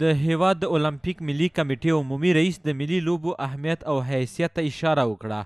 د هیواد د المپیک ملي کمیټې عمومي رئیس د ملي لوبو اهمیت او حیثیت ته اشاره وکړه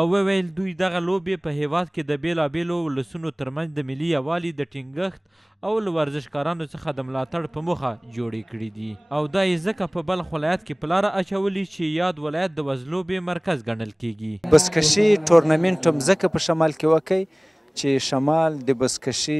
او وویل دوی دغه لوبې په هیواد کې د بېلابېلو ولسونو ترمنځ د ملي یووالي د ټینګښت او له ورزشکارانو څخه د ملاتړ په موخه جوړې کړې دي او دا یې ځکه په بلخ ولایت کې په لاره اچولي چې یاد ولایت د وزلوبې مرکز ګڼل کېږي. بزکشي ټورنمنټ هم ځکه په شمال کې وکړ چې شمال د بزکشي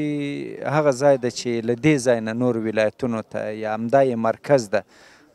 هغه ځای ده چې له دې ځای نه نور ولایتونو ته یا همدا یې مرکز ده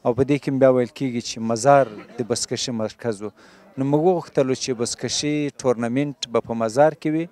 او په دې کې بیا ویل کېږي چې مزار د بزکشي مرکز و نو موږ وغوښتلو چې بزکشي ټورنمنټ به په مزار کې وي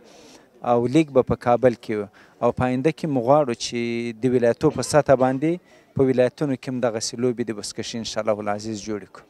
او لیګ به په کابل کې وي او په آینده کې موږ غواړو چې د ولایتو په سطح باندې په ولایتونو کې هم دغسې لوبې د بزکشي انشاءالله العزیز جوړې کړو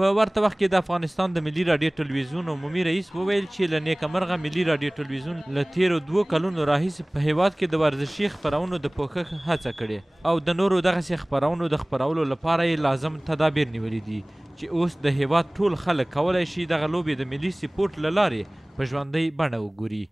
په ورته وخت کې د افغانستان د ملي راډیو ټلویزیون عمومي رئیس وویل چې له نیکه مرغه ملي راډیو ټلویزیون له تېرو دوو کلونو راهیسې په هېواد کې د ورزشي خپرونو د پوښښ هڅه کړې او د نورو دغسې خپرونو د خپرولو لپاره یې لازم تدابیر نیولي دي چې اوس د هېواد ټول خلک کولای شي دغه لوبې د ملي سپورټ له لارې په ژوندۍ بڼه وګوري.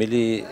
ملي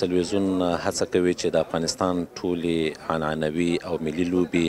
تلویزیون هڅه کوي چې د افغانستان ټولې عنعنوي او ملي لوبې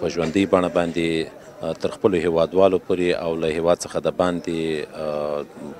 په ژوندۍ بڼه باندې تر خپلو هیوادوالو پورې او له هیواد څخه د باندې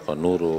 په نورو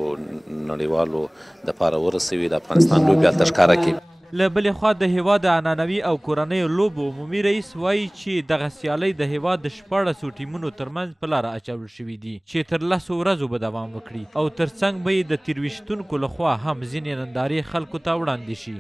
نړیوالو د پاره ورسوي د افغانستان لوبې هلته ښکاره کړي. له بلې خوا د هېواد د عنعنوي او کورنیو لوبو عمومي رئیس وايي چې دغه سیالۍ د هېواد د شپاړسو ټیمونو ترمنځ په لاره اچول شوې دي چې تر لسو ورځو به دوام وکړي او ترڅنګ به یې د تیرویشتونکو له خوا هم ځینې نندارې خلکو ته وړاندې شي.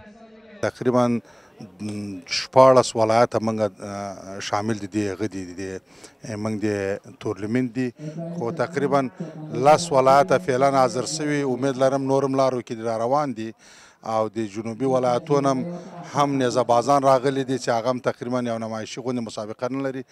تقریبا شپاړس ولایته موږ شامل دي دې هغه دي دې موږ دې تورلمنت دي خو تقریبا لس ولایته فعلا حاضر سوي امید لرم نورم لارو کې را روان دي او د جنوبي ولایتونو هم هم نیزه بازان راغلي دي چې هغه هم تقریبا یو نمایشي غوندې مسابقه نه لري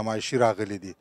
نمایشي راغلي دي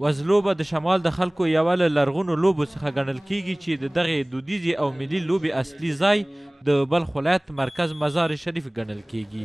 وزلوبه د شمال د خلکو یوه له لرغونو لوبو څخه ګڼل کیږي چې د دغې دودیزې او ملي لوبې اصلي ځای د بلخ ولایت مرکز مزار شریف ګڼل کیږي.